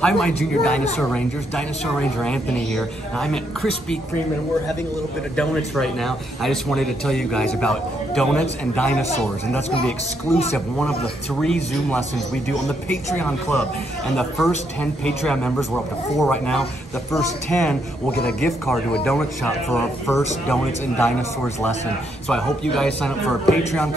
Hi, my junior dinosaur rangers. Dinosaur Ranger Anthony here. And I'm at Krispy Kreme and we're having a little bit of donuts right now. I just wanted to tell you guys about donuts and dinosaurs. And that's going to be exclusive, one of the three Zoom lessons we do on the Patreon Club. And the first 10 Patreon members, we're up to four right now. The first 10 will get a gift card to a donut shop for our first Donuts and Dinosaurs lesson. So I hope you guys sign up for our Patreon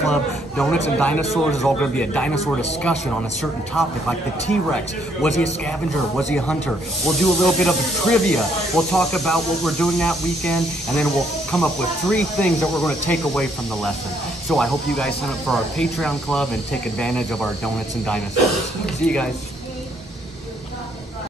Club. Donuts and Dinosaurs is all going to be a dinosaur discussion on a certain topic, like the T-Rex. Was he a scavenger? Was he a hunter? We'll do a little bit of trivia. We'll talk about what we're doing that weekend, and then we'll come up with three things that we're going to take away from the lesson. So I hope you guys sign up for our Patreon club and take advantage of our donuts and dinosaurs. See you guys.